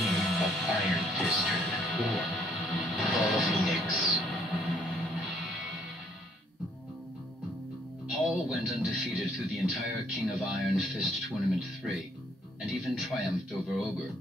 King of Iron Fist Tournament 4, Paul Phoenix. Paul went undefeated through the entire King of Iron Fist Tournament 3, and even triumphed over Ogre.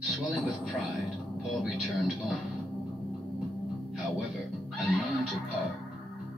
Swelling with pride, Paul returned home. However, unknown to Paul,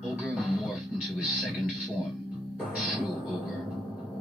Ogre morphed into his second form, True Ogre,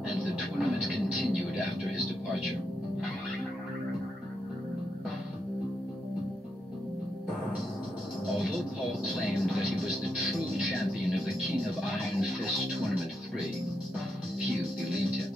and the tournament continued after his departure. Champion of the King of Iron Fist Tournament 3, few believed him.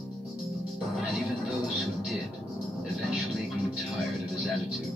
And even those who did eventually grew tired of his attitude.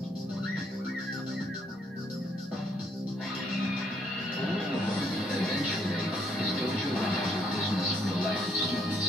Eventually, his dojo went out of business for the lack of students.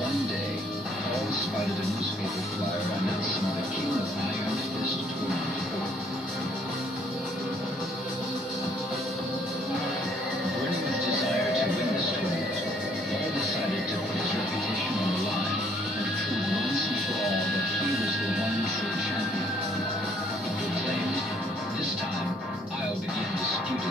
One day, Paul spotted a newspaper flyer announcing the King of Iron Fist Tournament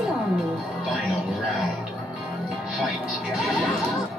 Final round. Fight.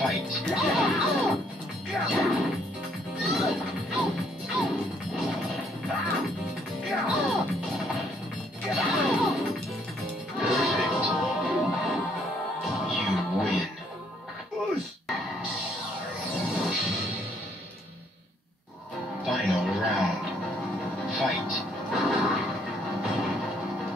Fight.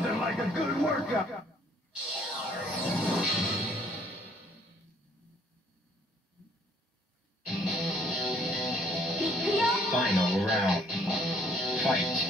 Nothing like a good workout. Final round. Fight.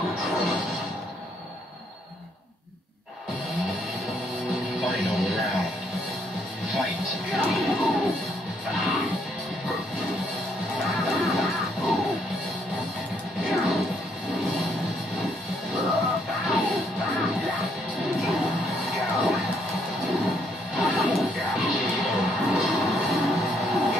はい。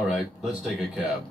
All right, let's take a cab.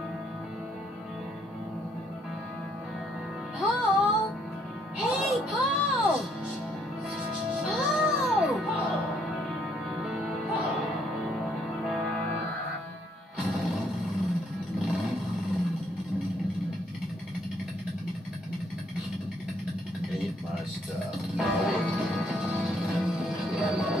time.